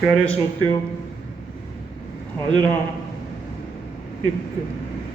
ਪਿਆਰੇ ਸਰੋਤਿਓ, ਹਾਜ਼ਰ ਹਾਂ ਇੱਕ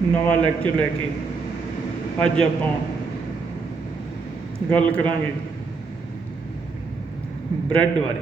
ਨਵਾਂ ਲੈਕਚਰ ਲੈ ਕੇ। ਅੱਜ ਆਪਾਂ ਗੱਲ ਕਰਾਂਗੇ ਬ੍ਰੈਡ ਬਾਰੇ।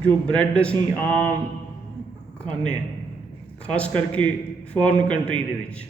ਜੋ ਬ੍ਰੈਡ ਅਸੀਂ ਆਮ ਖਾਂਦੇ ਹਾਂ, ਖਾਸ ਕਰਕੇ ਫੋਰਨ ਕੰਟਰੀ ਦੇ ਵਿੱਚ।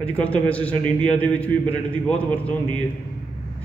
ਅੱਜ ਕੱਲ੍ਹ ਤਾਂ ਵੈਸੇ ਸਾਡੇ ਇੰਡੀਆ ਦੇ ਵਿੱਚ ਵੀ ਬ੍ਰੈਡ ਦੀ ਬਹੁਤ ਵਰਤੋਂ ਹੁੰਦੀ ਹੈ।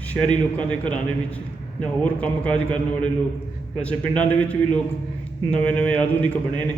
ਸ਼ਹਿਰੀ ਲੋਕਾਂ ਦੇ ਘਰਾਂ ਦੇ ਵਿੱਚ ਜਾਂ ਹੋਰ ਕੰਮਕਾਜ ਕਰਨ ਵਾਲੇ ਲੋਕ। ਵੈਸੇ ਪਿੰਡਾਂ ਦੇ ਵਿੱਚ ਵੀ ਲੋਕ ਨਵੇਂ ਨਵੇਂ ਆਧੁਨਿਕ ਬਣੇ ਨੇ।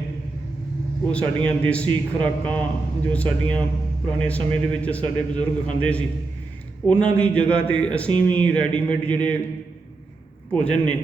ਉਹ ਸਾਡੀਆਂ ਦੇਸੀ ਖੁਰਾਕਾਂ ਜੋ ਸਾਡੀਆਂ ਪੁਰਾਣੇ ਸਮੇਂ ਦੇ ਵਿੱਚ ਸਾਡੇ ਬਜ਼ੁਰਗ ਖਾਂਦੇ ਸੀ, ਉਹਨਾਂ ਦੀ ਜਗ੍ਹਾ ਤੇ ਅਸੀਂ ਵੀ ਰੈਡੀਮੇਡ ਜਿਹੜੇ ਭੋਜਨ ਨੇ,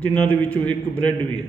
ਜਿਨ੍ਹਾਂ ਦੇ ਵਿੱਚੋਂ ਇੱਕ ਬ੍ਰੈਡ ਵੀ ਹੈ।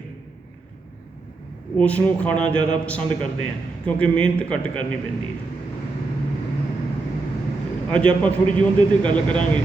ਉਸ ਨੂੰ ਖਾਣਾ ਜ਼ਿਆਦਾ ਪਸੰਦ ਕਰਦੇ ਹਾਂ, ਕਿਉਂਕਿ ਮਿਹਨਤ ਘੱਟ ਕਰਨੀ ਪੈਂਦੀ ਹੈ। ਅੱਜ ਆਪਾਂ ਥੋੜੀ ਜਿਹੀ ਉਹਦੇ ਤੇ ਗੱਲ ਕਰਾਂਗੇ।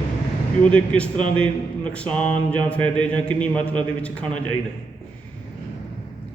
ਕਿ ਉਹਦੇ ਕਿਸ ਤਰ੍ਹਾਂ ਦੇ ਨੁਕਸਾਨ ਜਾਂ ਫਾਇਦੇ ਜਾਂ ਕਿੰਨੀ ਮਾਤਰਾ ਦੇ ਵਿੱਚ ਖਾਣਾ ਚਾਹੀਦਾ ਹੈ।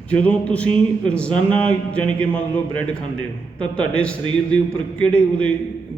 ਜਦੋਂ ਤੁਸੀਂ ਰੋਜ਼ਾਨਾ ਜਾਨੀ ਕਿ ਮੰਨ ਲਓ ਬ੍ਰੈਡ ਖਾਂਦੇ ਹੋ, ਤਾਂ ਤੁਹਾਡੇ ਸਰੀਰ ਦੇ ਉੱਪਰ ਕਿਹੜੇ ਉਹਦੇ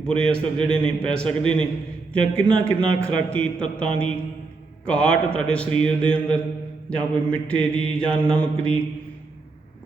ਬੁਰੇ ਅਸਰ ਜਿਹੜੇ ਨੇ ਪੈ ਸਕਦੇ ਨੇ ਜਾਂ ਕਿੰਨਾ ਕਿੰਨਾ ਖੁਰਾਕੀ ਤੱਤਾਂ ਦੀ ਘਾਟ ਤੁਹਾਡੇ ਸਰੀਰ ਦੇ ਅੰਦਰ ਜਾਂ ਕੋਈ ਮਿੱਠੇ ਦੀ ਜਾਂ ਨਮਕ ਦੀ,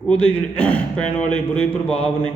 ਉਹਦੇ ਜਿਹੜੇ ਪੈਣ ਵਾਲੇ ਬੁਰੇ ਪ੍ਰਭਾਵ ਨੇ,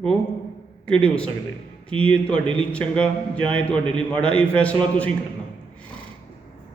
ਉਹ ਕਿਹੜੇ ਹੋ ਸਕਦੇ ਕੀ ਇਹ ਤੁਹਾਡੇ ਲਈ ਚੰਗਾ ਜਾਂ ਇਹ ਤੁਹਾਡੇ ਲਈ ਮਾੜਾ? ਇਹ ਫੈਸਲਾ ਤੁਸੀਂ ਕਰਨਾ।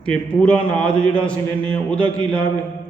ਕਿ ਪੂਰਾ ਅਨਾਜ ਜਿਹੜਾ ਅਸੀਂ ਲੈਂਦੇ ਆ ਉਹਦਾ ਕੀ ਲਾਭ ਹੈ?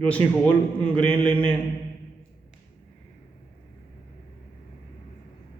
ਜੋ ਅਸੀਂ ਹੋਲ ਗ੍ਰੇਨ ਲੈਂਦੇ ਹਾਂ।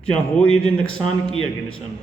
ਜਾਂ ਹੋਰ ਇਹਦੇ ਨੁਕਸਾਨ ਕੀ ਹੈਗੇ ਨੇ ਸਾਨੂੰ?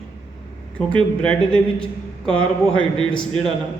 ਕਿਉਂਕਿ ਬ੍ਰੈਡ ਦੇ ਵਿੱਚ ਕਾਰਬੋਹਾਈਡਰੇਟਸ ਜਿਹੜਾ ਨਾ,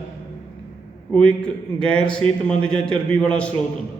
ਉਹ ਇੱਕ ਗੈਰ ਸਿਹਤਮੰਦ ਜਾਂ ਚਰਬੀ ਵਾਲਾ ਸਰੋਤ ਹੁੰਦਾ।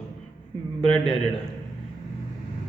ਬ੍ਰੈਡ ਹੈ ਜਿਹੜਾ।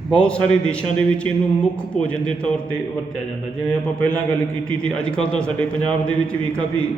ਬਹੁਤ ਸਾਰੇ ਦੇਸ਼ਾਂ ਦੇ ਵਿੱਚ ਇਹਨੂੰ ਮੁੱਖ ਭੋਜਨ ਦੇ ਤੌਰ ਤੇ ਵਰਤਿਆ ਜਾਂਦਾ। ਜਿਵੇਂ ਆਪਾਂ ਪਹਿਲਾਂ ਗੱਲ ਕੀਤੀ ਸੀ, ਅੱਜ ਕੱਲ੍ਹ ਤਾਂ ਸਾਡੇ ਪੰਜਾਬ ਦੇ ਵਿੱਚ ਵੀ ਕਾਫੀ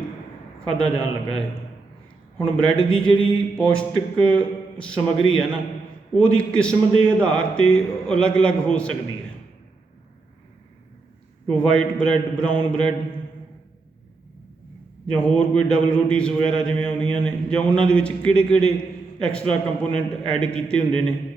ਖਾਧਾ ਜਾਣ ਲੱਗਾ ਹੈ। ਹੁਣ ਬ੍ਰੈਡ ਦੀ ਜਿਹੜੀ ਪੌਸ਼ਟਿਕ ਸਮੱਗਰੀ ਹੈ ਨਾ, ਉਹਦੀ ਕਿਸਮ ਦੇ ਆਧਾਰ ਤੇ ਅਲੱਗ-ਅਲੱਗ ਹੋ ਸਕਦੀ ਹੈ। ਜੋ ਵਾਈਟ ਬ੍ਰੈਡ ਬ੍ਰਾਊਨ ਬ੍ਰੈਡ ਜਾਂ ਹੋਰ ਕੋਈ ਡਬਲ ਰੋਟੀਜ਼ ਵਗੈਰਾ ਜਿਵੇਂ ਆਉਂਦੀਆਂ ਨੇ ਜਾਂ ਉਹਨਾਂ ਦੇ ਵਿੱਚ ਕਿਹੜੇ-ਕਿਹੜੇ ਐਕਸਟਰਾ ਕੰਪੋਨੈਂਟ ਐਡ ਕੀਤੇ ਹੁੰਦੇ ਨੇ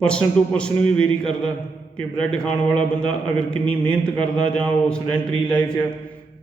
ਪਰਸਨ ਟੂ ਪਰਸਨ ਵੀ ਵੇਰੀ ਕਰਦਾ ਕਿ ਬ੍ਰੈਡ ਖਾਣ ਵਾਲਾ ਬੰਦਾ ਅਗਰ ਕਿੰਨੀ ਮਿਹਨਤ ਕਰਦਾ ਜਾਂ ਉਹ ਸੈਡੈਂਟਰੀ ਲਾਈਫ ਆ,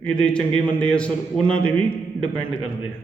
ਇਹਦੇ ਚੰਗੇ ਮੰਦੇ ਅਸਰ ਉਹਨਾਂ ਤੇ ਵੀ ਡਿਪੈਂਡ ਕਰਦੇ ਆ।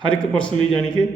ਹਰ ਇੱਕ ਪਰਸਨ ਲਈ ਜਾਣੀ ਕਿ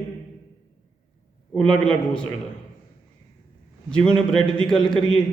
ਉਹ ਅਲੱਗ-ਅਲੱਗ ਹੋ ਸਕਦਾ। ਜਿਵੇਂ ਬ੍ਰੈਡ ਦੀ ਗੱਲ ਕਰੀਏ,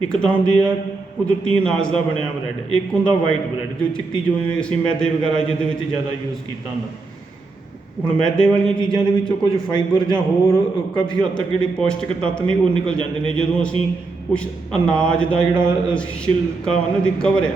ਇੱਕ ਤਾਂ ਹੁੰਦੀ ਆ ਕੁਦਰਤੀ ਅਨਾਜ ਦਾ ਬਣਿਆ ਬ੍ਰੈਡ, ਇੱਕ ਹੁੰਦਾ ਵਾਈਟ ਬ੍ਰੈਡ ਜੋ ਚਿੱਟੀ ਜਿਵੇਂ ਅਸੀਂ ਮੈਦੇ ਵਗੈਰਾ ਜਿਹਦੇ ਵਿੱਚ ਜ਼ਿਆਦਾ ਯੂਜ਼ ਕੀਤਾ ਹੁੰਦਾ। ਹੁਣ ਮੈਦੇ ਵਾਲੀਆਂ ਚੀਜ਼ਾਂ ਦੇ ਵਿੱਚੋਂ ਕੁਝ ਫਾਈਬਰ ਜਾਂ ਹੋਰ ਕਾਫੀ ਹੱਦ ਤੱਕ ਜਿਹੜੇ ਪੌਸ਼ਟਿਕ ਤੱਤ ਨੇ ਉਹ ਨਿਕਲ ਜਾਂਦੇ ਨੇ। ਜਦੋਂ ਅਸੀਂ ਉਸ ਅਨਾਜ ਦਾ ਜਿਹੜਾ ਅ, ਛਿਲਕਾ ਉਹਨਾਂ ਦੀ ਕਵਰ ਆ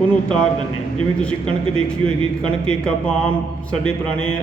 ਉਹਨੂੰ ਉਤਾਰ ਦਿੰਦੇ ਹਾਂ। ਜਿਵੇਂ ਤੁਸੀਂ ਕਣਕ ਦੇਖੀ ਹੋਏਗੀ ਕਣਕ ਇੱਕ ਆਪਾਂ ਆਮ ਸਾਡੇ ਪੁਰਾਣੇ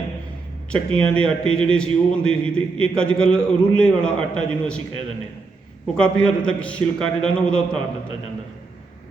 ਚੱਕੀਆਂ ਦੇ ਆਟੇ ਜਿਹੜੇ ਸੀ ਉਹ ਹੁੰਦੇ ਸੀ ਤੇ ਇੱਕ ਅੱਜ ਕੱਲ ਰੁੱਲੇ ਵਾਲਾ ਆਟਾ ਜਿਹਨੂੰ ਅਸੀਂ ਕਹਿ ਦਿੰਦੇ ਹਾਂ। ਉਹ ਕਾਫੀ ਹੱਦ ਤੱਕ ਛਿਲਕਾ ਜਿਹੜਾ ਨਾ ਉਹਦਾ ਉਤਾਰ ਦਿੱਤਾ ਜਾਂਦਾ।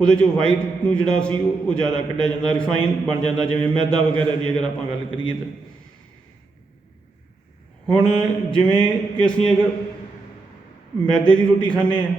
ਉਹਦੇ ਚੋਂ ਵਾਈਟ ਨੂੰ ਜਿਹੜਾ ਸੀ ਉਹ ਜ਼ਿਆਦਾ ਕੱਢਿਆ ਜਾਂਦਾ ਰਿਫਾਈਨ ਬਣ ਜਾਂਦਾ। ਜਿਵੇਂ ਮੈਦਾ ਵਗੈਰਾ ਦੀ ਅਗਰ ਆਪਾਂ ਗੱਲ ਕਰੀਏ ਤਾਂ। ਹੁਣ ਜਿਵੇਂ ਕਿ ਅਸੀਂ ਅਗਰ ਮੈਦੇ ਦੀ ਰੋਟੀ ਖਾਂਦੇ ਆ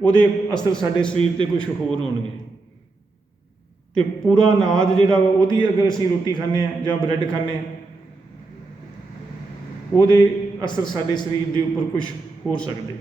ਉਹਦੇ ਅਸਰ ਸਾਡੇ ਸਰੀਰ ਤੇ ਕੁਝ ਹੋਰ ਹੋਣਗੇ। ਤੇ ਪੂਰਾ ਅਨਾਜ ਜਿਹੜਾ ਵਾ, ਉਹਦੀ ਅਗਰ ਅਸੀਂ ਰੋਟੀ ਖਾਂਦੇ ਆ ਜਾਂ ਬ੍ਰੈਡ ਖਾਂਦੇ ਆ ਉਹਦੇ ਅਸਰ ਸਾਡੇ ਸਰੀਰ ਦੇ ਉੱਪਰ ਕੁਝ ਹੋ ਸਕਦੇ।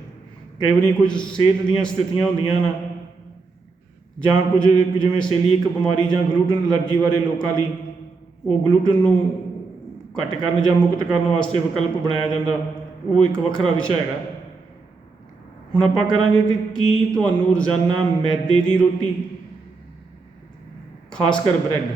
ਕਈ ਵਾਰੀ ਕੁਝ ਸਿਹਤ ਦੀਆਂ ਸਥਿਤੀਆਂ ਹੁੰਦੀਆਂ ਨਾ, ਜਾਂ ਕੁਝ ਜਿਵੇਂ ਸੇਲੀਕ ਬਿਮਾਰੀ ਜਾਂ ਗਲੂਟਨ ਅਲਰਜੀ ਵਾਲੇ ਲੋਕਾਂ ਲਈ, ਉਹ ਗਲੂਟਨ ਨੂੰ ਘੱਟ ਕਰਨ ਜਾਂ ਮੁਕਤ ਕਰਨ ਵਾਸਤੇ ਵਿਕਲਪ ਬਣਾਇਆ ਜਾਂਦਾ, ਉਹ ਇੱਕ ਵੱਖਰਾ ਵਿਸ਼ਾ ਹੈਗਾ। ਹੁਣ ਆਪਾਂ ਕਰਾਂਗੇ ਕਿ ਕੀ ਤੁਹਾਨੂੰ ਰੋਜ਼ਾਨਾ ਮੈਦੇ ਦੀ ਰੋਟੀ, ਖਾਸ ਕਰ ਬ੍ਰੈਡ,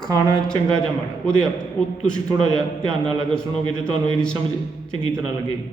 ਖਾਣਾ ਚੰਗਾ ਜਾਂ ਮਾੜਾ, ਉਹਦੇ ਉਹ ਤੁਸੀਂ ਥੋੜਾ ਜਿਹਾ ਧਿਆਨ ਨਾਲ ਅਗਰ ਸੁਣੋਗੇ ਤੇ ਤੁਹਾਨੂੰ ਇਹਦੀ ਸਮਝ ਚੰਗੀ ਤਰ੍ਹਾਂ ਲੱਗੇਗੀ।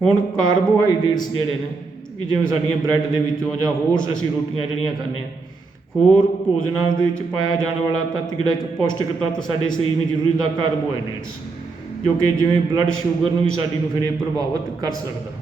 ਹੁਣ ਕਾਰਬੋਹਾਈਡਰੇਟਸ ਜਿਹੜੇ ਨੇ, ਕਿ ਜਿਵੇਂ ਸਾਡੀਆਂ ਬ੍ਰੈਡ ਦੇ ਵਿੱਚੋਂ ਜਾਂ ਹੋਰ ਅਸੀਂ ਰੋਟੀਆਂ ਜਿਹੜੀਆਂ ਖਾਂਦੇ ਆ ਹੋਰ ਭੋਜਨਾਂ ਦੇ ਵਿੱਚ ਪਾਇਆ ਜਾਣ ਵਾਲਾ ਤੱਤ ਜਿਹੜਾ ਇੱਕ ਪੌਸ਼ਟਿਕ ਤੱਤ ਸਾਡੇ ਸਰੀਰ ਨੂੰ ਜ਼ਰੂਰੀ ਹੁੰਦਾ ਕਾਰਬੋਹਾਈਡਰੇਟਸ, ਜੋ ਕਿ ਜਿਵੇਂ ਬਲੱਡ ਸ਼ੂਗਰ ਨੂੰ ਵੀ ਸਾਡੀ ਨੂੰ ਫਿਰ ਇਹ ਪ੍ਰਭਾਵਿਤ ਕਰ ਸਕਦਾ।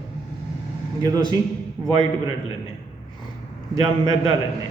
ਜਦੋਂ ਅਸੀਂ ਵਾਈਟ ਬ੍ਰੈਡ ਲੈਂਦੇ ਹਾਂ ਜਾਂ ਮੈਦਾ ਲੈਂਦੇ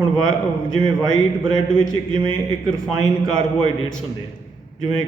ਹੁਣ ਵਾ- ਜਿਵੇਂ ਵਾਈਟ ਬ੍ਰੈਡ ਵਿੱਚ ਇੱਕ ਜਿਵੇਂ ਇੱਕ ਰਿਫਾਈਨ ਕਾਰਬੋਹਾਈਡਰੇਟਸ ਹੁੰਦੇ ਆ, ਜਿਵੇਂ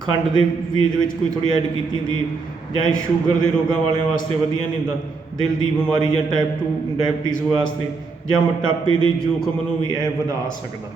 ਖੰਡ ਦੇ ਵੀ ਇਹਦੇ ਵਿੱਚ ਕੋਈ ਥੋੜੀ ਐਡ ਕੀਤੀ ਹੁੰਦੀ ਜਾਂ ਇਹ ਸ਼ੂਗਰ ਦੇ ਰੋਗਾਂ ਵਾਲਿਆਂ ਵਾਸਤੇ ਵਧੀਆ ਨਹੀਂ ਹੁੰਦਾ, ਦਿਲ ਦੀ ਬਿਮਾਰੀ ਜਾਂ ਟਾਈਪ 2 ਡਾਇਬਟੀਜ਼ ਵਾਸਤੇ ਜਾਂ ਮੋਟਾਪੇ ਦੇ ਜੋਖਮ ਨੂੰ ਵੀ ਇਹ ਵਧਾ ਸਕਦਾ।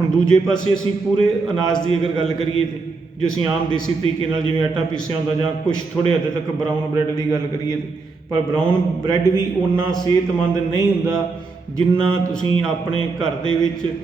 ਹੁਣ ਦੂਜੇ ਪਾਸੇ ਅਸੀਂ ਪੂਰੇ ਅਨਾਜ ਦੀ ਅਗਰ ਗੱਲ ਕਰੀਏ ਤੇ, ਜੇ ਅਸੀਂ ਆਮ ਦੇਸੀ ਤਰੀਕੇ ਨਾਲ ਜਿਵੇਂ ਆਟਾ ਪੀਸਿਆ ਹੁੰਦਾ ਜਾਂ ਕੁਝ ਥੋੜੇ ਹੱਦ ਤੱਕ ਬਰਾਊਨ ਬ੍ਰੈਡ ਦੀ ਗੱਲ ਕਰੀਏ ਤੇ, ਪਰ ਬਰਾਊਨ ਬ੍ਰੈਡ ਵੀ ਉਨਾ ਸਿਹਤਮੰਦ ਨਹੀਂ ਹੁੰਦਾ ਜਿੰਨਾ ਤੁਸੀਂ ਆਪਣੇ ਘਰ ਦੇ ਵਿੱਚ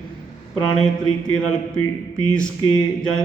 ਪੁਰਾਣੇ ਤਰੀਕੇ ਨਾਲ ਪੀ- ਪੀਸ ਕੇ ਜਾਂ,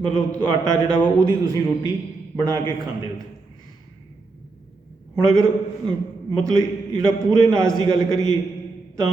ਮਤਲਬ ਆਟਾ ਜਿਹੜਾ ਵਾ ਉਹਦੀ ਤੁਸੀਂ ਰੋਟੀ ਬਣਾ ਕੇ ਖਾਂਦੇ ਹੋ ਹੁਣ ਅਗਰ ਮਤਲਬ ਜਿਹੜਾ ਪੂਰੇ ਅਨਾਜ ਦੀ ਗੱਲ ਕਰੀਏ, ਤਾਂ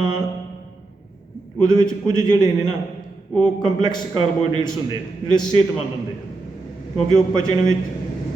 ਉਹਦੇ ਵਿੱਚ ਕੁਝ ਜਿਹੜੇ ਨੇ ਨਾ, ਉਹ ਕੰਪਲੈਕਸ ਕਾਰਬੋਹਾਈਡਰੇਟਸ ਹੁੰਦੇ ਆ ਜਿਹੜੇ ਸਿਹਤਮੰਦ ਹੁੰਦੇ ਆ। ਕਿਉਂਕਿ ਉਹ ਪਚਣ ਵਿੱਚ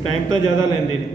ਟਾਈਮ ਤਾਂ ਜ਼ਿਆਦਾ ਲੈਂਦੇ ਨੇ,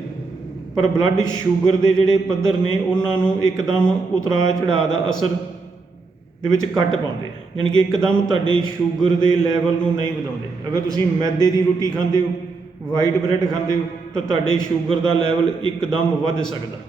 ਪਰ ਬਲੱਡ ਸ਼ੂਗਰ ਦੇ ਜਿਹੜੇ ਪੱਧਰ ਨੇ, ਉਹਨਾਂ ਨੂੰ ਇੱਕਦਮ ਉਤਰਾ ਚੜਾਅ ਦਾ ਅਸਰ ਦੇ ਵਿੱਚ ਘੱਟ ਪਾਉਂਦੇ ਆ। ਯਾਨੀ ਕਿ ਇੱਕਦਮ ਤੁਹਾਡੇ ਸ਼ੂਗਰ ਦੇ ਲੈਵਲ ਨੂੰ ਨਹੀਂ ਵਧਾਉਂਦੇ। ਅਗਰ ਤੁਸੀਂ ਮੈਦੇ ਦੀ ਰੋਟੀ ਖਾਂਦੇ ਹੋ ਵਾਈਟ ਬ੍ਰੈਡ ਖਾਂਦੇ ਹੋ, ਤਾਂ ਤੁਹਾਡੇ ਸ਼ੂਗਰ ਦਾ ਲੈਵਲ ਇੱਕਦਮ ਵੱਧ ਸਕਦਾ।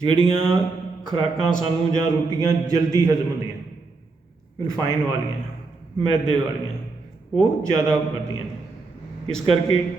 ਜਿਹੜੀਆਂ ਖੁਰਾਕਾਂ ਸਾਨੂੰ ਜਾਂ ਰੋਟੀਆਂ ਜਲਦੀ ਹਜ਼ਮ ਹੁੰਦੀਆਂ ਰਿਫਾਈਨ ਵਾਲੀਆਂ, ਮੈਦੇ ਵਾਲੀਆਂ, ਉਹ ਜ਼ਿਆਦਾ ਕਰਦੀਆਂ ਨੇ। ਇਸ ਕਰਕੇ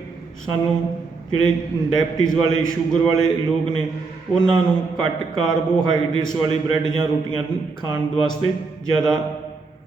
ਸਾਨੂੰ ਜਿਹੜੇ ਡਾਇਬਟੀਜ਼ ਵਾਲੇ, ਸ਼ੂਗਰ ਵਾਲੇ ਲੋਕ ਨੇ, ਉਹਨਾਂ ਨੂੰ ਘੱਟ ਕਾਰਬੋਹਾਈਡਰੇਟਸ ਵਾਲੇ ਬ੍ਰੈਡ ਜਾਂ ਰੋਟੀਆਂ ਖਾਣ ਵਾਸਤੇ ਜ਼ਿਆਦਾ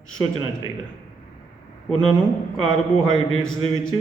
ਸੋਚਣਾ ਚਾਹੀਦਾ। ਉਹਨਾਂ ਨੂੰ ਕਾਰਬੋਹਾਈਡਰੇਟਸ ਦੇ ਵਿੱਚ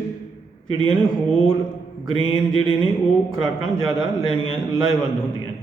ਜਿਹੜੀਆਂ ਨੇ ਹੋਲ ਗ੍ਰੇਨ ਜਿਹੜੇ ਨੇ, ਉਹ ਖੁਰਾਕਾਂ ਜ਼ਿਆਦਾ ਲੈਣੀਆਂ, ਲਾਹੇਵੰਦ ਹੁੰਦੀਆਂ ਨੇ।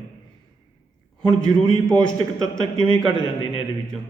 ਹੁਣ ਜ਼ਰੂਰੀ ਪੌਸ਼ਟਿਕ ਤੱਤ ਕਿਵੇਂ ਘਟ ਜਾਂਦੇ ਨੇ ਇਹਦੇ ਵਿੱਚੋਂ?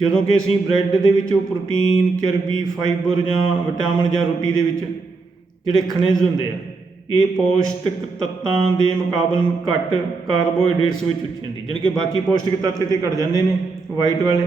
ਜਦੋਂ ਕਿ ਅਸੀਂ ਬ੍ਰੈਡ ਦੇ ਵਿੱਚੋਂ ਪ੍ਰੋਟੀਨ, ਚਰਬੀ, ਫਾਈਬਰ ਜਾਂ ਵਿਟਾਮਿਨ ਜਾਂ ਰੋਟੀ ਦੇ ਵਿੱਚ ਜਿਹੜੇ ਖਣਿਜ ਹੁੰਦੇ ਆ, ਇਹ ਪੌਸ਼ਟਿਕ ਤੱਤਾਂ ਦੇ ਮੁਕਾਬਲੇ ਘੱਟ ਕਾਰਬੋਹਾਈਡਰੇਟਸ ਵਿੱਚ ਉੱਚੀ ਹੁੰਦੀ ਜਾਣੀ ਕਿ ਬਾਕੀ ਪੌਸ਼ਟਿਕ ਤੱਤ ਤੇ ਘਟ ਜਾਂਦੇ ਨੇ, ਵਾਈਟ ਵਾਲੇ,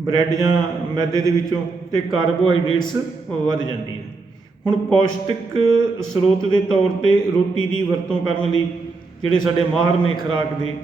ਬ੍ਰੈਡ ਜਾਂ ਮੈਦੇ ਦੇ ਵਿੱਚੋਂ ਤੇ ਕਾਰਬੋਹਾਈਡਰੇਟਸ ਵੱਧ ਜਾਂਦੀ ਹੈ ਹੁਣ ਪੌਸ਼ਟਿਕ ਸਰੋਤ ਦੇ ਤੌਰ ਤੇ ਰੋਟੀ ਦੀ ਵਰਤੋਂ ਕਰਨ ਲਈ ਜਿਹੜੇ ਸਾਡੇ ਮਾਹਰ ਨੇ ਖੁਰਾਕ ਦੇ,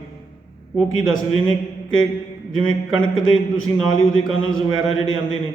ਉਹ ਕੀ ਦੱਸਦੇ ਨੇ ਕਿ ਜਿਵੇਂ ਕਣਕ ਦੇ ਤੁਸੀਂ ਨਾਲ ਹੀ ਉਹਦੇ ਕਨਲਸ ਵਗੈਰਾ ਜਿਹੜੇ ਆਉਂਦੇ ਨੇ,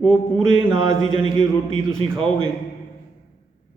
ਉਹ ਪੂਰੇ ਅਨਾਜ ਦੀ ਜਾਣੀ ਕਿ ਰੋਟੀ ਤੁਸੀਂ ਖਾਓਗੇ,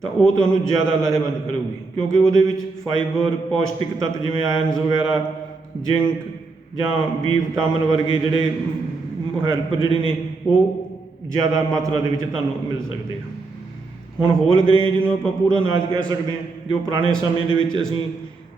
ਤਾਂ ਉਹ ਤੁਹਾਨੂੰ ਜ਼ਿਆਦਾ ਲਾਹੇਵੰਦ ਕਰੂਗੀ। ਕਿਉਂਕਿ ਉਹਦੇ ਵਿੱਚ ਫਾਈਬਰ ਪੌਸ਼ਟਿਕ ਤੱਤ ਜਿਵੇਂ ਆਇਰਨਸ ਵਗੈਰਾ ਜ਼ਿੰਕ ਜਾਂ ਬੀ ਵਿਟਾਮਿਨ ਵਰਗੇ ਜਿਹੜੇ ਹੈਲਪ ਜਿਹੜੇ ਨੇ, ਉਹ ਜ਼ਿਆਦਾ ਮਾਤਰਾ ਦੇ ਵਿੱਚ ਤੁਹਾਨੂੰ ਮਿਲ ਸਕਦੇ ਆ। ਹੁਣ ਹੋਲ ਗ੍ਰੇਨ ਜਿਹਨੂੰ ਆਪਾਂ ਪੂਰਾ ਅਨਾਜ ਕਹਿ ਸਕਦੇ ਹਾਂ, ਜੋ ਪੁਰਾਣੇ ਸਮੇਂ ਦੇ ਵਿੱਚ ਅਸੀਂ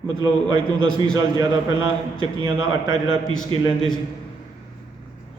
ਮਤਲਬ ਅੱਜ ਤੋਂ 10-20 ਸਾਲ ਜ਼ਿਆਦਾ ਪਹਿਲਾਂ ਚੱਕੀਆਂ ਦਾ ਆਟਾ ਜਿਹੜਾ ਪੀਸ ਕੇ ਲੈਂਦੇ ਸੀ।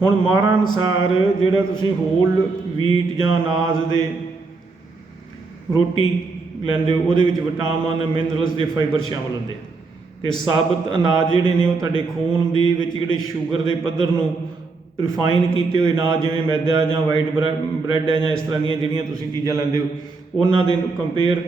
ਹੁਣ ਮਾਹਰਾਂ ਅਨੁਸਾਰ ਜਿਹੜਾ ਤੁਸੀਂ ਹੋਲ ਵੀਟ ਜਾਂ ਅਨਾਜ ਦੇ ਰੋਟੀ ਲੈਂਦੇ ਹੋ, ਉਹਦੇ ਵਿੱਚ ਵਿਟਾਮਿਨ ਮਿਨਰਲਸ ਦੇ ਫਾਈਬਰ ਸ਼ਾਮਲ ਹੁੰਦੇ ਆ। ਤੇ ਸਾਬਤ ਅਨਾਜ ਜਿਹੜੇ ਨੇ ਉਹ ਤੁਹਾਡੇ ਖੂਨ ਦੇ ਵਿੱਚ ਜਿਹੜੇ ਸ਼ੂਗਰ ਦੇ ਪੱਧਰ ਨੂੰ ਰਿਫਾਈਨ ਕੀਤੇ ਹੋਏ ਅਨਾਜ ਜਿਵੇਂ ਮੈਦਾ ਜਾਂ ਵਾਈਟ ਬ੍ਰੈਡ ਹੈ ਜਾਂ ਇਸ ਤਰ੍ਹਾਂ ਦੀਆਂ ਜਿਹੜੀਆਂ ਤੁਸੀਂ ਚੀਜ਼ਾਂ ਲੈਂਦੇ ਹੋ, ਉਹਨਾਂ ਦੇ ਕੰਪੇਅਰ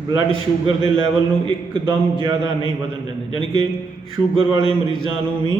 ਬਲੱਡ ਸ਼ੂਗਰ ਦੇ ਲੈਵਲ ਨੂੰ ਇੱਕਦਮ ਜ਼ਿਆਦਾ ਨਹੀਂ ਵਧਣ ਦਿੰਦੇ। ਯਾਨੀ ਕਿ ਸ਼ੂਗਰ ਵਾਲੇ ਮਰੀਜ਼ਾਂ ਨੂੰ ਵੀ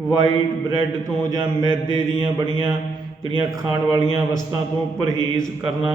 ਵਾਈਟ ਬ੍ਰੈਡ ਤੋਂ ਜਾਂ ਮੈਦੇ ਦੀਆਂ ਬਣੀਆਂ ਜਿਹੜੀਆਂ ਖਾਣ ਵਾਲੀਆਂ ਵਸਤਾਂ ਤੋਂ ਪਰਹੇਜ਼ ਕਰਨਾ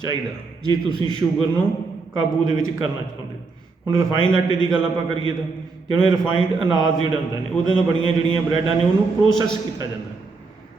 ਚਾਹੀਦਾ। ਜੇ ਤੁਸੀਂ ਸ਼ੂਗਰ ਨੂੰ ਕਾਬੂ ਦੇ ਵਿੱਚ ਕਰਨਾ ਚਾਹੁੰਦੇ ਹੋ। ਹੁਣ ਰਿਫਾਈਨ ਆਟੇ ਦੀ ਗੱਲ ਆਪਾਂ ਕਰੀਏ ਤਾਂ, ਜਿਵੇਂ ਰਿਫਾਈਨਡ ਅਨਾਜ ਜਿਹੜਾ ਹੁੰਦਾ ਨੇ, ਉਹਦੇ ਨਾਲ ਬਣੀਆਂ ਜਿਹੜੀਆਂ ਬ੍ਰੈਡਾਂ ਨੇ, ਉਹਨੂੰ ਪ੍ਰੋਸੈਸ ਕੀਤਾ ਜਾਂਦਾ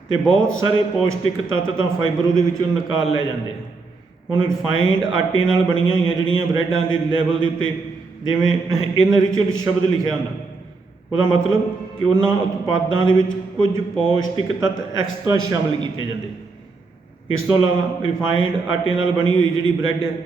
ਤੇ ਬਹੁਤ ਸਾਰੇ ਪੌਸ਼ਟਿਕ ਤੱਤ ਤਾਂ ਫਾਈਬਰ ਉਹਦੇ ਵਿੱਚੋਂ ਨਿਕਾਲ ਲੈ ਜਾਂਦੇ ਆ। ਹੁਣ ਰਿਫਾਈਨਡ ਆਟੇ ਨਾਲ ਬਣੀਆਂ ਹੋਈਆਂ ਜਿਹੜੀਆਂ ਬ੍ਰੈਡਾਂ ਦੇ ਲੈਵਲ ਦੇ ਉੱਤੇ ਜਿਵੇਂ ਇਨਰਿਚਡ ਸ਼ਬਦ ਲਿਖਿਆ ਹੁੰਦਾ। ਉਹਦਾ ਮਤਲਬ ਕਿ ਉਹਨਾਂ ਉਤਪਾਦਾਂ ਦੇ ਵਿੱਚ ਕੁਝ ਪੌਸ਼ਟਿਕ ਤੱਤ ਐਕਸਟਰਾ ਸ਼ਾਮਲ ਕੀਤੇ ਜਾਂਦੇ। ਇਸ ਤੋਂ ਇਲਾਵਾ ਰਿਫਾਈਨਡ ਆਟੇ ਨਾਲ ਬਣੀ ਹੋਈ ਜਿਹੜੀ ਬ੍ਰੈਡ ਹੈ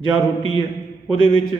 ਜਾਂ ਰੋਟੀ ਹੈ, ਉਹਦੇ ਵਿੱਚ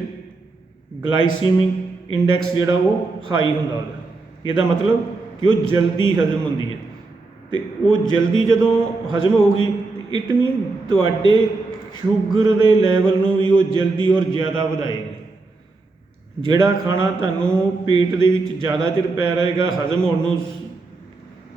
ਗਲਾਈਸੀਮਿਕ ਇੰਡੈਕਸ ਜਿਹੜਾ ਉਹ ਹਾਈ ਹੁੰਦਾ ਉਹਦਾ। ਇਹਦਾ ਮਤਲਬ ਕਿ ਉਹ ਜਲਦੀ ਹਜ਼ਮ ਹੁੰਦੀ ਹੈ। ਤੇ ਉਹ ਜਲਦੀ ਜਦੋਂ ਹਜ਼ਮ ਹੋਊਗੀ ਇਟ ਮੀਨ ਤੁਹਾਡੇ ਸ਼ੂਗਰ ਦੇ ਲੈਵਲ ਨੂੰ ਵੀ ਉਹ ਜਲਦੀ ਔਰ ਜ਼ਿਆਦਾ ਵਧਾਏਗੀ। ਜਿਹੜਾ ਖਾਣਾ ਤੁਹਾਨੂੰ ਪੇਟ ਦੇ ਵਿੱਚ ਜ਼ਿਆਦਾ ਚਿਰ ਪੈ ਰਹੇਗਾ, ਹਜ਼ਮ ਹੋਣ ਨੂੰ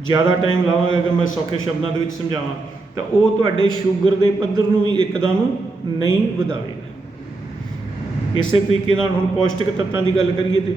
ਜ਼ਿਆਦਾ ਟਾਈਮ ਲਾਵਾਂਗਾ, ਅਗਰ ਮੈਂ ਸੌਖੇ ਸ਼ਬਦਾਂ ਦੇ ਵਿੱਚ ਸਮਝਾਵਾਂ, ਤਾਂ ਉਹ ਤੁਹਾਡੇ ਸ਼ੂਗਰ ਦੇ ਪੱਧਰ ਨੂੰ ਵੀ ਇੱਕਦਮ ਨਹੀਂ ਵਧਾਵੇਗਾ। ਇਸੇ ਤਰੀਕੇ ਨਾਲ ਹੁਣ ਪੌਸ਼ਟਿਕ ਤੱਤਾਂ ਦੀ ਗੱਲ ਕਰੀਏ ਤੇ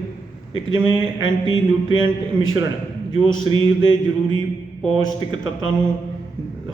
ਇੱਕ ਜਿਵੇਂ ਐਂਟੀ ਨਿਊਟ੍ਰੀਐਂਟ ਮਿਸ਼ਰਣ, ਜੋ ਸਰੀਰ ਦੇ ਜ਼ਰੂਰੀ ਪੌਸ਼ਟਿਕ ਤੱਤਾਂ ਨੂੰ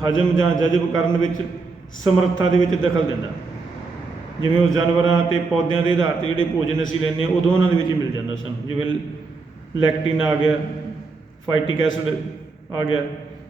ਹਜਮ ਜਾਂ ਜਜ਼ਬ ਕਰਨ ਵਿੱਚ ਸਮਰੱਥਾ ਦੇ ਵਿੱਚ ਦਖਲ ਦਿੰਦਾ। ਜਿਵੇਂ ਉਹ ਜਾਨਵਰਾਂ ਤੇ ਪੌਦਿਆਂ ਦੇ ਆਧਾਰ ਤੇ ਜਿਹੜੇ ਭੋਜਨ ਅਸੀਂ ਲੈਂਦੇ ਹਾਂ, ਉਦੋਂ ਉਹਨਾਂ ਦੇ ਵਿੱਚ ਹੀ ਮਿਲ ਜਾਂਦਾ ਸਾਨੂੰ। ਜਿਵੇਂ ਲੈਕਟਿਨ ਆ ਗਿਆ, ਫਾਈਟਿਕ ਐਸਿਡ ਆ ਗਿਆ,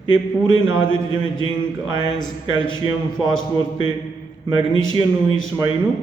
ਇਹ ਪੂਰੇ ਅਨਾਜ ਵਿੱਚ ਜਿਵੇਂ ਜ਼ਿੰਕ ਆਇਨਸ ਕੈਲਸ਼ੀਅਮ, ਫਾਸਫੋਰਸ ਤੇ ਮੈਗਨੀਸ਼ੀਅਮ ਨੂੰ ਹੀ ਸਮਾਈ ਨੂੰ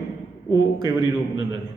ਉਹ ਕਈ ਵਾਰੀ ਰੋਕ ਦਿੰਦਾ ਨੇ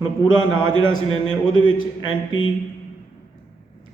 ਹੁਣ ਪੂਰਾ ਅਨਾਜ ਜਿਹੜਾ ਅਸੀਂ ਲੈਂਦੇ ਹਾਂ, ਉਹਦੇ ਵਿੱਚ ਐਂਟੀ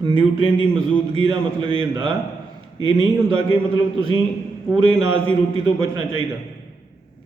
ਨਿਊਟ੍ਰੀਐਂਟ ਦੀ ਮੌਜੂਦਗੀ ਦਾ ਮਤਲਬ ਇਹ ਹੁੰਦਾ, ਇਹ ਨਹੀਂ ਹੁੰਦਾ ਕਿ ਮਤਲਬ ਤੁਸੀਂ ਪੂਰੇ ਅਨਾਜ ਦੀ ਰੋਟੀ ਤੋਂ ਬਚਣਾ ਚਾਹੀਦਾ।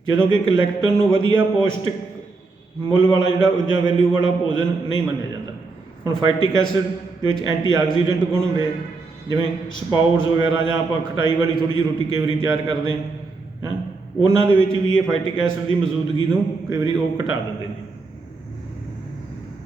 ਜਦੋਂ ਕਿ ਕਲੈਕਟਰ ਨੂੰ ਵਧੀਆ ਪੌਸ਼ਟਿਕ ਮੁੱਲ ਵਾਲਾ ਜਿਹੜਾ ਜਾਂ ਵੈਲਿਊ ਵਾਲਾ ਭੋਜਨ ਨਹੀਂ ਮੰਨਿਆ ਜਾਂਦਾ। ਹੁਣ ਫਾਈਟਿਕ ਐਸਿਡ ਦੇ ਵਿੱਚ ਐਂਟੀ ਆਕਸੀਡੈਂਟ ਗੁਣ ਹੁੰਦੇ ਜਿਵੇਂ ਸਪਾਉਟਸ ਵਗੈਰਾ ਜਾਂ ਆਪਾਂ ਖਟਾਈ ਵਾਲੀ ਥੋੜੀ ਜਿਹੀ ਰੋਟੀ ਕਈ ਵਾਰੀ ਤਿਆਰ ਕਰਦੇ ਹਾਂ। ਉਹਨਾਂ ਦੇ ਵਿੱਚ ਵੀ ਇਹ ਫਾਈਟਿਕ ਐਸਿਡ ਦੀ ਮੌਜੂਦਗੀ ਨੂੰ ਕਈ ਵਾਰੀ ਉਹ ਘਟਾ ਦਿੰਦੇ ਨੇ।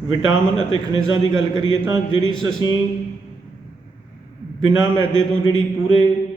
ਵਿਟਾਮਿਨ ਅਤੇ ਖਣਿਜਾਂ ਦੀ ਗੱਲ ਕਰੀਏ ਤਾਂ ਜਿਹੜੀ ਅਸੀਂ ਬਿਨਾਂ ਮੈਦੇ ਤੋਂ ਜਿਹੜੀ ਪੂਰੇ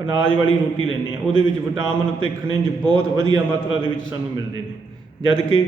ਅਨਾਜ ਵਾਲੀ ਰੋਟੀ ਲੈਂਦੇ ਆ ਉਹਦੇ ਵਿੱਚ ਵਿਟਾਮਿਨ ਅਤੇ ਖਣਿਜ ਬਹੁਤ ਵਧੀਆ ਮਾਤਰਾ ਦੇ ਵਿੱਚ ਸਾਨੂੰ ਮਿਲਦੇ ਨੇ। ਜਦ ਕਿ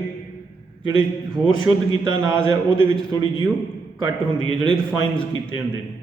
ਜਿਹੜੇ ਹੋਰ ਸ਼ੁੱਧ ਕੀਤਾ ਅਨਾਜ ਹੈ, ਉਹਦੇ ਵਿੱਚ ਥੋੜੀ ਜਿਹੀ ਉਹ ਘੱਟ ਹੁੰਦੀ ਹੈ, ਜਿਹੜੇ ਰਿਫਾਈਨਸ ਕੀਤੇ ਹੁੰਦੇ ਨੇ।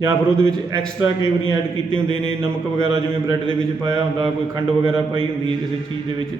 ਜਾਂ ਫਿਰ ਉਹਦੇ ਵਿੱਚ ਐਕਸਟਰਾ ਕਈ ਵਾਰੀ ਐਡ ਕੀਤੇ ਹੁੰਦੇ ਨੇ, ਨਮਕ ਵਗੈਰਾ ਜਿਵੇਂ ਬ੍ਰੈਡ ਦੇ ਵਿੱਚ ਪਾਇਆ ਹੁੰਦਾ, ਕੋਈ ਖੰਡ ਵਗੈਰਾ ਪਾਈ ਹੁੰਦੀ ਹੈ ਕਿਸੇ ਚੀਜ਼ ਦੇ ਵਿੱਚ।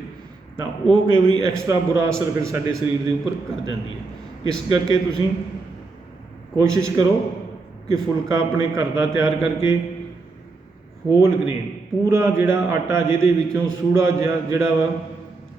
ਤਾਂ ਉਹ ਕਈ ਵਾਰੀ ਐਕਸਟਰਾ ਬੁਰਾ ਅਸਰ ਫਿਰ ਸਾਡੇ ਸਰੀਰ ਦੇ ਉੱਪਰ ਕਰ ਜਾਂਦੀ ਹੈ। ਇਸ ਕਰਕੇ ਤੁਸੀਂ ਕੋਸ਼ਿਸ਼ ਕਰੋ ਕਿ ਫੁਲਕਾ ਆਪਣੇ ਘਰ ਦਾ ਤਿਆਰ ਕਰਕੇ ਹੋਲ ਗ੍ਰੇਨ ਪੂਰਾ ਜਿਹੜਾ ਆਟਾ ਜਿਹਦੇ ਵਿੱਚੋਂ ਸੂੜਾ ਜਿਹਾ ਜਿਹੜਾ ਵਾ,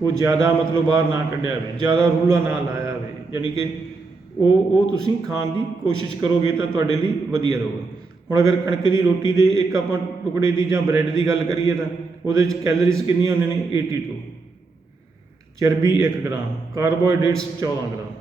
ਉਹ ਜ਼ਿਆਦਾ ਮਤਲਬ ਬਾਹਰ ਨਾ ਕੱਢਿਆ ਹੋਵੇ, ਜ਼ਿਆਦਾ ਰੂਲਾ ਨਾ ਲਾਇਆ ਹੋਵੇ, ਯਾਨੀ ਕਿ ਉਹ ਉਹ ਤੁਸੀਂ ਖਾਣ ਦੀ ਕੋਸ਼ਿਸ਼ ਕਰੋਗੇ ਤਾਂ ਤੁਹਾਡੇ ਲਈ ਵਧੀਆ ਰਹੂਗਾ। ਹੁਣ ਅਗਰ ਕਣਕ ਦੀ ਰੋਟੀ ਦੇ ਇੱਕ ਆਪਾਂ ਟੁਕੜੇ ਦੀ ਜਾਂ ਬ੍ਰੈਡ ਦੀ ਗੱਲ ਕਰੀਏ ਤਾਂ ਉਹਦੇ ਵਿੱਚ ਕੈਲਰੀਜ਼ ਕਿੰਨੀਆਂ ਹੁੰਦੀਆਂ ਨੇ? 82 ਚਰਬੀ 1 ਗ੍ਰਾਮ, ਕਾਰਬੋਹਾਈਡਰੇਟਸ 14 ਗ੍ਰਾਮ,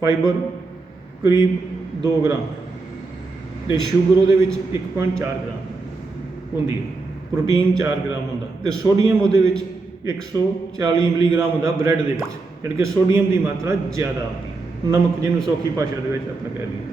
ਫਾਈਬਰ ਕਰੀਬ 2 ਗ੍ਰਾਮ ਤੇ ਸ਼ੂਗਰ ਉਹਦੇ ਵਿੱਚ 1.4 ਗ੍ਰਾਮ ਹੁੰਦੀ ਹੈ। ਪ੍ਰੋਟੀਨ 4 ਗ੍ਰਾਮ ਹੁੰਦਾ ਤੇ ਸੋਡੀਅਮ ਉਹਦੇ ਵਿੱਚ 140 ਮਿਲੀਗ੍ਰਾਮ ਹੁੰਦਾ ਬ੍ਰੈਡ ਦੇ ਵਿੱਚ ਯਾਨੀ ਕਿ ਸੋਡੀਅਮ ਦੀ ਮਾਤਰਾ ਜ਼ਿਆਦਾ ਹੁੰਦੀ ਨਮਕ ਜਿਹਨੂੰ ਸੌਖੀ ਭਾਸ਼ਾ ਦੇ ਵਿੱਚ ਆਪਾਂ ਕਹਿ ਲਈਏ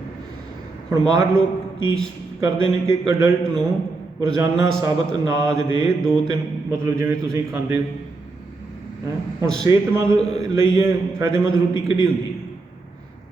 ਹੁਣ ਮਾਹਰ ਲੋਕ ਕੀ ਕਰਦੇ ਨੇ ਕਿ ਇੱਕ ਅਡਲਟ ਨੂੰ ਰੋਜ਼ਾਨਾ ਸਾਬਤ ਅਨਾਜ ਦੇ ਦੋ ਤਿੰਨ ਮਤਲਬ ਜਿਵੇਂ ਤੁਸੀਂ ਖਾਂਦੇ ਹੋ ਹੁਣ ਸਿਹਤਮੰਦ ਲਈ ਇਹ ਫਾਇਦੇਮੰਦ ਰੋਟੀ ਕਿਹੜੀ ਹੁੰਦੀ ਹੈ?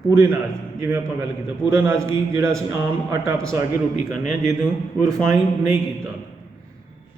ਪੂਰੇ ਅਨਾਜ ਦੀ, ਜਿਵੇਂ ਆਪਾਂ ਗੱਲ ਕੀਤਾ ਪੂਰਾ ਅਨਾਜ ਕੀ? ਜਿਹੜਾ ਅਸੀਂ ਆਮ ਆਟਾ ਪਸਾ ਕੇ ਰੋਟੀ ਖਾਂਦੇ ਆ ਜਿਹਨੂੰ ਉਹ ਰਿਫਾਈਨ ਨਹੀਂ ਕੀਤਾ।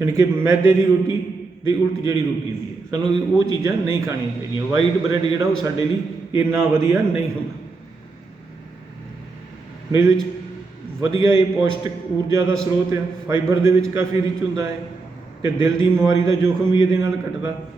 ਯਾਨੀ ਕਿ ਮੈਦੇ ਦੀ ਰੋਟੀ ਦੀ ਉਲਟ ਜਿਹੜੀ ਰੋਟੀ ਹੁੰਦੀ ਹੈ। ਸਾਨੂੰ ਉਹ ਚੀਜ਼ਾਂ ਨਹੀਂ ਖਾਣੀਆਂ ਚਾਹੀਦੀਆਂ। ਵਾਈਟ ਬ੍ਰੈਡ ਜਿਹੜਾ ਉਹ ਸਾਡੇ ਲਈ ਇੰਨਾ ਵਧੀਆ ਨਹੀਂ ਹੁੰਦਾ। ਇਹਦੇ ਵਿੱਚ ਵਧੀਆ ਇਹ ਪੌਸ਼ਟਿਕ ਊਰਜਾ ਦਾ ਸਰੋਤ ਹੈ। ਫਾਈਬਰ ਦੇ ਵਿੱਚ ਕਾਫੀ ਰਿਚ ਹੁੰਦਾ ਹੈ। ਤੇ ਦਿਲ ਦੀ ਬਿਮਾਰੀ ਦਾ ਜੋਖਮ ਵੀ ਇਹਦੇ ਨਾਲ ਘਟਦਾ।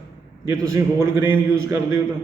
ਜੇ ਤੁਸੀਂ ਹੋਲ ਗ੍ਰੇਨ ਯੂਜ਼ ਕਰਦੇ ਹੋ ਤਾਂ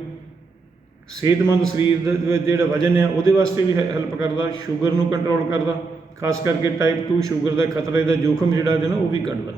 ਸਿਹਤਮੰਦ ਸਰੀਰ ਦਾ ਜਿਹੜਾ ਵਜਨ ਹੈ, ਉਹਦੇ ਵਾਸਤੇ ਵੀ ਹੈਲਪ ਕਰਦਾ ਸ਼ੂਗਰ ਨੂੰ ਕੰਟਰੋਲ ਕਰਦਾ, ਖਾਸ ਕਰਕੇ ਟਾਈਪ 2 ਸ਼ੂਗਰ ਦਾ ਖਤਰੇ ਦਾ ਜੋਖਮ ਜਿਹੜਾ ਹੈ ਨਾ, ਉਹ ਵੀ ਘਟਦਾ।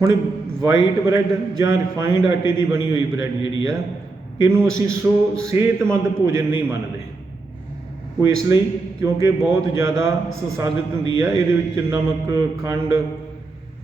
ਹੁਣ ਵਾਈਟ ਬ੍ਰੈਡ ਜਾਂ ਰਿਫਾਈਨਡ ਆਟੇ ਦੀ ਬਣੀ ਹੋਈ ਬ੍ਰੈਡ ਜਿਹੜੀ ਆ ਇਹਨੂੰ ਅਸੀਂ ਸੋ, ਸਿਹਤਮੰਦ ਭੋਜਨ ਨਹੀਂ ਮੰਨਦੇ। ਉਹ ਇਸ ਲਈ ਕਿਉਂਕਿ ਬਹੁਤ ਜ਼ਿਆਦਾ ਸੰਸਾਧਿਤ ਹੁੰਦੀ ਆ ਇਹਦੇ ਵਿੱਚ ਨਮਕ, ਖੰਡ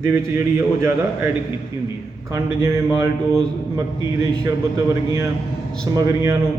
ਦੇ ਵਿੱਚ ਜਿਹੜੀ ਹੈ ਉਹ ਜ਼ਿਆਦਾ ਐਡ ਕੀਤੀ ਹੁੰਦੀ ਹੈ। ਖੰਡ ਜਿਵੇਂ ਮਾਲਟੋਸ ਮੱਕੀ ਦੇ ਸ਼ਰਬਤ ਵਰਗੀਆਂ ਸਮਗਰੀਆਂ ਨੂੰ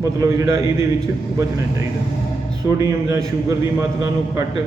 ਮਤਲਬ ਜਿਹੜਾ ਇਹਦੇ ਵਿੱਚ ਬਚਣਾ ਚਾਹੀਦਾ। ਸੋਡੀਅਮ ਜਾਂ ਸ਼ੂਗਰ ਦੀ ਮਾਤਰਾ ਨੂੰ ਘੱਟ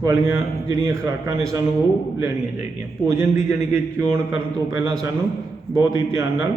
ਵਾਲੀਆਂ ਜਿਹੜੀਆਂ ਖੁਰਾਕਾਂ ਨੇ ਸਾਨੂੰ ਉਹ ਲੈਣੀਆਂ ਚਾਹੀਦੀਆਂ। ਭੋਜਨ ਦੀ ਜਾਣੀ ਕਿ ਚੋਣ ਕਰਨ ਤੋਂ ਪਹਿਲਾਂ ਸਾਨੂੰ ਬਹੁਤ ਹੀ ਧਿਆਨ ਨਾਲ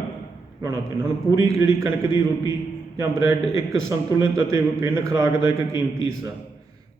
ਲਾਉਣਾ ਪੈਂਦਾ। ਹੁਣ ਪੂਰੀ ਜਿਹੜੀ ਕਣਕ ਦੀ ਰੋਟੀ ਜਾਂ ਬ੍ਰੈਡ ਇੱਕ ਸੰਤੁਲਿਤ ਅਤੇ ਵਿਭਿੰਨ ਖੁਰਾਕ ਦਾ ਇੱਕ ਕੀਮਤੀ ਹਿੱਸਾ।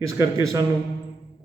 ਇਸ ਕਰਕੇ ਸਾਨੂੰ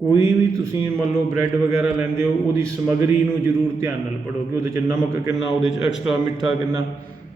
ਕੋਈ ਵੀ ਤੁਸੀਂ ਮੰਨ ਲਓ ਬ੍ਰੈਡ ਵਗੈਰਾ ਲੈਂਦੇ ਹੋ, ਉਹਦੀ ਸਮੱਗਰੀ ਨੂੰ ਜ਼ਰੂਰ ਧਿਆਨ ਨਾਲ ਪੜ੍ਹੋ ਕਿ ਉਹਦੇ 'ਚ ਨਮਕ ਕਿੰਨਾ, ਉਹਦੇ 'ਚ ਐਕਸਟਰਾ ਮਿੱਠਾ ਕਿੰਨਾ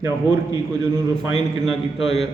ਜਾਂ ਹੋਰ ਕੀ ਕੁਝ ਉਹਨੂੰ ਰਿਫਾਈਨ ਕਿੰਨਾ ਕੀਤਾ ਹੋਇਆ।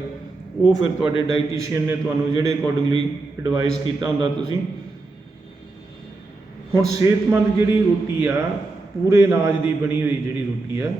ਉਹ ਫਿਰ ਤੁਹਾਡੇ ਡਾਈਟੀਸ਼ੀਅਨ ਨੇ ਤੁਹਾਨੂੰ ਜਿਹੜੇ ਅਕੋਰਡਿੰਗਲੀ ਐਡਵਾਈਸ ਕੀਤਾ ਹੁੰਦਾ ਤੁਸੀਂ। ਹੁਣ ਸਿਹਤਮੰਦ ਜਿਹੜੀ ਰੋਟੀ ਆ, ਪੂਰੇ ਅਨਾਜ ਦੀ ਬਣੀ ਹੋਈ ਜਿਹੜੀ ਰੋਟੀ ਆ,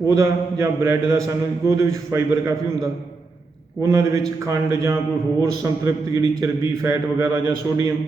ਉਹਦਾ ਜਾਂ ਬ੍ਰੈਡ ਦਾ ਸਾਨੂੰ ਉਹਦੇ ਵਿੱਚ ਫਾਈਬਰ ਕਾਫੀ ਹੁੰਦਾ। ਉਹਨਾਂ ਦੇ ਵਿੱਚ ਖੰਡ ਜਾਂ ਕੋਈ ਹੋਰ ਸੰਤ੍ਰਿਪਤ ਜਿਹੜੀ ਚਰਬੀ ਫੈਟ ਵਗੈਰਾ ਜਾਂ ਸੋਡੀਅਮ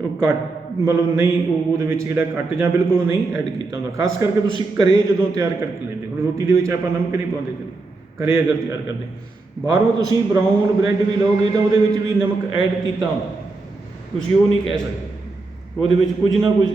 ਘੱਟ, ਮਤਲਬ ਨਹੀਂ, ਉਹ ਉਹਦੇ ਵਿੱਚ ਜਿਹੜਾ ਘੱਟ ਜਾਂ ਬਿਲਕੁਲ ਨਹੀਂ ਐਡ ਕੀਤਾ ਹੁੰਦਾ। ਖਾਸ ਕਰਕੇ ਤੁਸੀਂ ਘਰੇ ਜਦੋਂ ਤਿਆਰ ਕਰਕੇ ਲੈਂਦੇ ਹੁਣ ਰੋਟੀ ਦੇ ਵਿੱਚ ਆਪਾਂ ਨਮਕ ਨਹੀਂ ਪਾਉਂਦੇ ਕਦੇ। ਘਰੇ ਅਗਰ ਤਿਆਰ ਕਰਦੇ। ਬਾਹਰੋਂ ਤੁਸੀਂ ਬਰਾਊਨ ਬ੍ਰੈਡ ਵੀ ਲਓਗੇ ਤਾਂ ਉਹਦੇ ਵਿੱਚ ਵੀ ਨਮਕ ਐਡ ਕੀਤਾ ਹੁੰਦਾ। ਤੁਸੀਂ ਉਹ ਨਹੀਂ ਕਹਿ ਸਕਦੇ। ਉਹਦੇ ਵਿੱਚ ਕੁਝ ਨਾ ਕੁਝ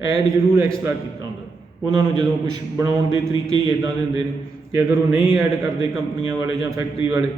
ਐਡ ਜ਼ਰੂਰ ਐਕਸਟਰਾ ਕੀਤਾ ਹੁੰਦਾ। ਉਹਨਾਂ ਨੂੰ ਜਦੋਂ ਕੁਝ ਬਣਾਉਣ ਦੇ ਤਰੀਕੇ ਹੀ ਇਦਾਂ ਦੇ ਹੁੰਦੇ ਨੇ ਕਿ ਅਗਰ ਉਹ ਨਹੀਂ ਐਡ ਕਰਦੇ ਕੰਪਨੀਆਂ ਵਾਲੇ ਜਾਂ ਫੈਕਟਰੀ ਵਾਲੇ,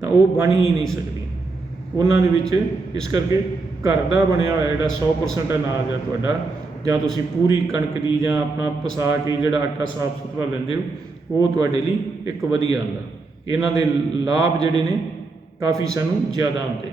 ਤਾਂ ਉਹ ਬਣ ਹੀ ਨਹੀਂ ਸਕਦੀ ਉਹਨਾਂ ਦੇ ਵਿੱਚ ਇਸ ਕਰਕੇ ਘਰ ਦਾ ਬਣਿਆ ਹੋਇਆ ਜਿਹੜਾ 100% ਅਨਾਜ ਹੈ ਤੁਹਾਡਾ, ਜਾਂ ਤੁਸੀਂ ਪੂਰੀ ਕਣਕ ਦੀ ਜਾਂ ਆਪਣਾ ਪਸਾ ਕੇ ਜਿਹੜਾ ਆਟਾ ਸਾਫ਼ ਸੁਥਰਾ ਲੈਂਦੇ ਹੋ, ਉਹ ਤੁਹਾਡੇ ਲਈ ਇੱਕ ਵਧੀਆ ਹੁੰਦਾ। ਇਹਨਾਂ ਦੇ ਲਾਭ ਜਿਹੜੇ ਨੇ, ਕਾਫੀ ਸਾਨੂੰ ਜ਼ਿਆਦਾ ਹੁੰਦੇ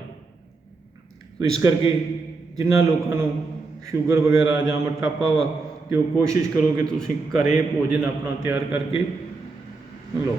ਸੋ ਇਸ ਕਰਕੇ ਜਿਨ੍ਹਾਂ ਲੋਕਾਂ ਨੂੰ ਸ਼ੂਗਰ ਵਗੈਰਾ ਜਾਂ ਮੋਟਾਪਾ ਵਾ, ਤੇ ਉਹ ਕੋਸ਼ਿਸ਼ ਕਰੋ ਕਿ ਤੁਸੀਂ ਘਰੇ ਭੋਜਨ ਆਪਣਾ ਤਿਆਰ ਕਰਕੇ ਲਓ।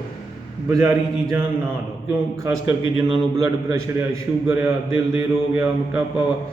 ਬਾਜ਼ਾਰੀ ਚੀਜ਼ਾਂ ਨਾ ਲਓ। ਕਿਉਂ? ਖਾਸ ਕਰਕੇ ਜਿਨ੍ਹਾਂ ਨੂੰ ਬਲੱਡ ਪ੍ਰੈਸ਼ਰ ਆ ਸ਼ੂਗਰ ਆ, ਦਿਲ ਦੇ ਰੋਗ ਆ, ਮੋਟਾਪਾ ਵਾ।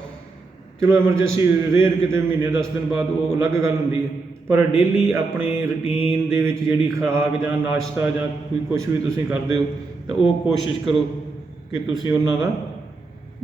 ਚਲੋ ਐਮਰਜੈਂਸੀ ਰੇਅਰ ਕਿਤੇ ਮਹੀਨੇ 10 ਦਿਨ ਬਾਅਦ ਉਹ ਅਲੱਗ ਗੱਲ ਹੁੰਦੀ ਹੈ। ਪਰ ਡੇਲੀ ਆਪਣੇ ਰੁਟੀਨ ਦੇ ਵਿੱਚ ਜਿਹੜੀ ਖੁਰਾਕ ਜਾਂ ਨਾਸ਼ਤਾ ਜਾਂ ਕੋਈ ਕੁਝ ਵੀ ਤੁਸੀਂ ਕਰਦੇ ਹੋ, ਤਾਂ ਉਹ ਕੋਸ਼ਿਸ਼ ਕਰੋ ਕਿ ਤੁਸੀਂ ਉਹਨਾਂ ਦਾ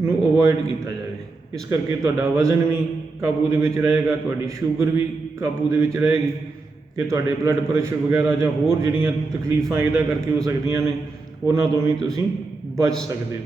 ਨੂੰ ਅਵੋਇਡ ਕੀਤਾ ਜਾਵੇ। ਇਸ ਕਰਕੇ ਤੁਹਾਡਾ ਵਜ਼ਨ ਵੀ ਕਾਬੂ ਦੇ ਵਿੱਚ ਰਹੇਗਾ, ਤੁਹਾਡੀ ਸ਼ੂਗਰ ਵੀ ਕਾਬੂ ਦੇ ਵਿੱਚ ਰਹੇਗੀ। ਕਿ ਤੁਹਾਡੇ ਬਲੱਡ ਪ੍ਰੈਸ਼ਰ ਵਗੈਰਾ ਜਾਂ ਹੋਰ ਜਿਹੜੀਆਂ ਤਕਲੀਫਾਂ ਇਹਦਾ ਕਰਕੇ ਹੋ ਸਕਦੀਆਂ ਨੇ, ਉਹਨਾਂ ਤੋਂ ਵੀ ਤੁਸੀਂ ਬਚ ਸਕਦੇ ਹੋ।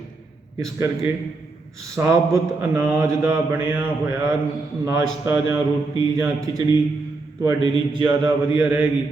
ਇਸ ਕਰਕੇ ਸਾਬਤ ਅਨਾਜ ਦਾ ਬਣਿਆ ਹੋਇਆ ਨਾਸ਼ਤਾ ਜਾਂ ਰੋਟੀ ਜਾਂ ਖਿਚੜੀ ਤੁਹਾਡੇ ਲਈ ਜ਼ਿਆਦਾ ਵਧੀਆ ਰਹੇਗੀ।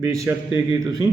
ਬੇਸ਼ਰਤੇ ਕਿ ਤੁਸੀਂ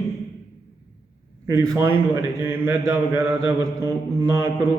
ਰਿਫਾਈਨਡ ਵਾਲੇ, ਜਿਵੇਂ ਮੈਦਾ ਵਗੈਰਾ ਦਾ ਵਰਤੋਂ ਨਾ ਕਰੋ।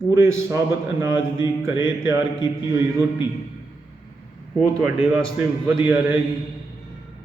ਪੂਰੇ ਸਾਬਤ ਅਨਾਜ ਦੀ ਘਰੇ ਤਿਆਰ ਕੀਤੀ ਹੋਈ ਰੋਟੀ ਉਹ ਤੁਹਾਡੇ ਵਾਸਤੇ ਵਧੀਆ ਰਹੇਗੀ।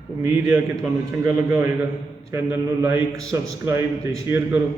ਉਮੀਦ ਹੈ ਕਿ ਤੁਹਾਨੂੰ ਚੰਗਾ ਲੱਗਾ ਹੋਵੇਗਾ। ਚੈਨਲ ਨੂੰ ਲਾਈਕ ਸਬਸਕ੍ਰਾਈਬ ਤੇ ਸ਼ੇਅਰ ਕਰੋ।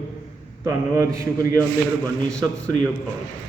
ਧੰਨਵਾਦ, ਸ਼ੁਕਰੀਆ, ਮਿਹਰਬਾਨੀ, ਸਤਿ ਸ੍ਰੀ ਅਕਾਲ।